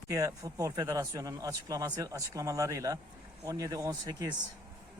Türkiye Futbol Federasyonu'nun açıklaması açıklamalarıyla 17-18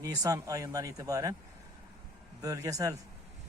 Nisan ayından itibaren bölgesel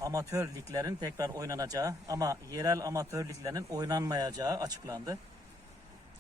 amatör liglerin tekrar oynanacağı ama yerel amatör liglerin oynanmayacağı açıklandı.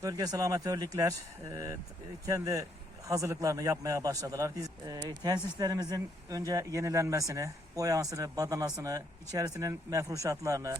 Bölgesel amatör ligler e, kendi hazırlıklarını yapmaya başladılar. Biz e, tesislerimizin önce yenilenmesini, boyansını, badanasını, içerisinin mefruşatlarını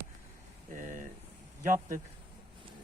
e, yaptık.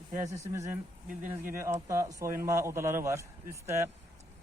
Tesisimizin bildiğiniz gibi altta soyunma odaları var. Üstte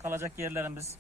kalacak yerlerimiz,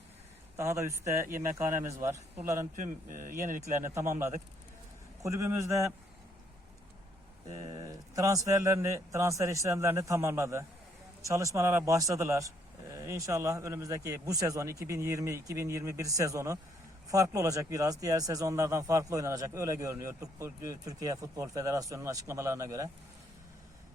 daha da üstte yemekhanemiz var. Bunların tüm e, yeniliklerini tamamladık. Kulübümüzde e, transferlerini, transfer işlemlerini tamamladı. Çalışmalara başladılar. E, inşallah önümüzdeki bu sezon 2020-2021 sezonu farklı olacak biraz. Diğer sezonlardan farklı oynanacak. Öyle görünüyor Türk- Türkiye Futbol Federasyonu'nun açıklamalarına göre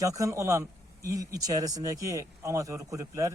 yakın olan il içerisindeki amatör kulüpler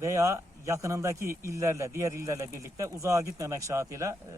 veya yakınındaki illerle, diğer illerle birlikte uzağa gitmemek şartıyla e,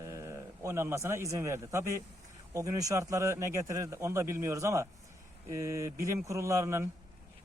oynanmasına izin verdi. Tabii o günün şartları ne getirir onu da bilmiyoruz ama e, bilim kurullarının,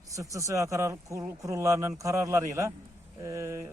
sıfır sığa karar kur- kurullarının kararlarıyla e,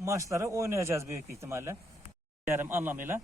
maçları oynayacağız büyük bir ihtimalle. Yarım anlamıyla.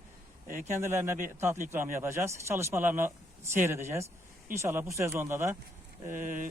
E, kendilerine bir tatlı ikram yapacağız. Çalışmalarını seyredeceğiz. İnşallah bu sezonda da e,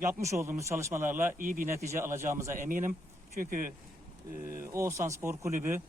yapmış olduğumuz çalışmalarla iyi bir netice alacağımıza eminim. Çünkü e, Oğuzhan Spor Kulübü e,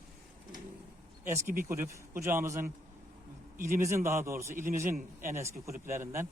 eski bir kulüp. Bucağımızın ilimizin daha doğrusu ilimizin en eski kulüplerinden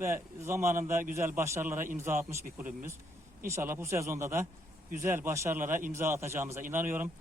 ve zamanında güzel başarılara imza atmış bir kulübümüz. İnşallah bu sezonda da güzel başarılara imza atacağımıza inanıyorum.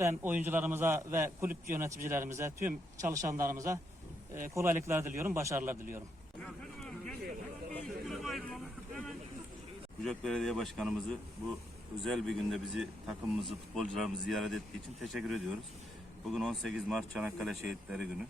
Ben oyuncularımıza ve kulüp yöneticilerimize, tüm çalışanlarımıza e, kolaylıklar diliyorum, başarılar diliyorum. Bucak Belediye Başkanımızı bu özel bir günde bizi, takımımızı, futbolcularımızı ziyaret ettiği için teşekkür ediyoruz. Bugün 18 Mart Çanakkale Şehitleri Günü.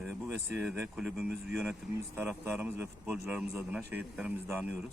Ee, bu vesileyle kulübümüz, yönetimimiz, taraftarımız ve futbolcularımız adına şehitlerimizi de anıyoruz.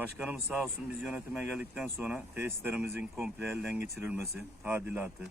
Başkanımız sağ olsun biz yönetime geldikten sonra tesislerimizin komple elden geçirilmesi, tadilatı,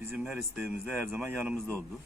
bizim her isteğimizde her zaman yanımızda oldu.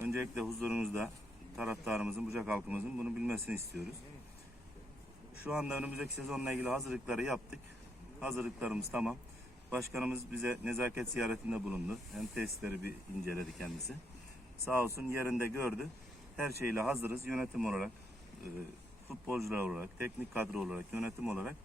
Öncelikle huzurunuzda taraftarımızın, Bucak halkımızın bunu bilmesini istiyoruz. Şu anda önümüzdeki sezonla ilgili hazırlıkları yaptık. Hazırlıklarımız tamam. Başkanımız bize nezaket ziyaretinde bulundu. Hem tesisleri bir inceledi kendisi. Sağ olsun yerinde gördü. Her şeyle hazırız. Yönetim olarak, e, futbolcular olarak, teknik kadro olarak, yönetim olarak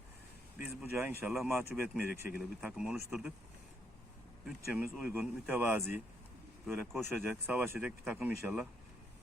biz bucağı inşallah mahcup etmeyecek şekilde bir takım oluşturduk. Bütçemiz uygun, mütevazi, böyle koşacak, savaşacak bir takım inşallah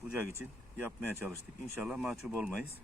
bucak için yapmaya çalıştık. İnşallah mahcup olmayız.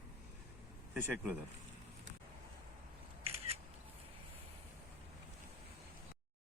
Teşekkür ederim.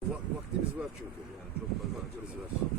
Va- Vaktimiz var çünkü. Yani çok fazla vaktimiz var.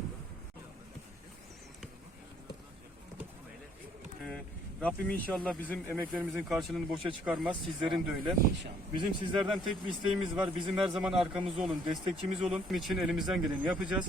Rabbim inşallah bizim emeklerimizin karşılığını boşa çıkarmaz. Sizlerin de öyle. İnşallah. Bizim sizlerden tek bir isteğimiz var. Bizim her zaman arkamızda olun, destekçimiz olun. Bunun için elimizden geleni yapacağız.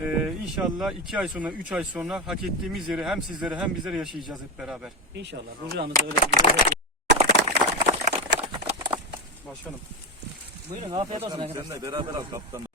Ee, inşallah iki ay sonra, üç ay sonra hak ettiğimiz yeri hem sizlere hem bizlere yaşayacağız hep beraber. İnşallah. Bucağımızda öyle Başkanım. Buyurun afiyet olsun. Sen de beraber al kaptan.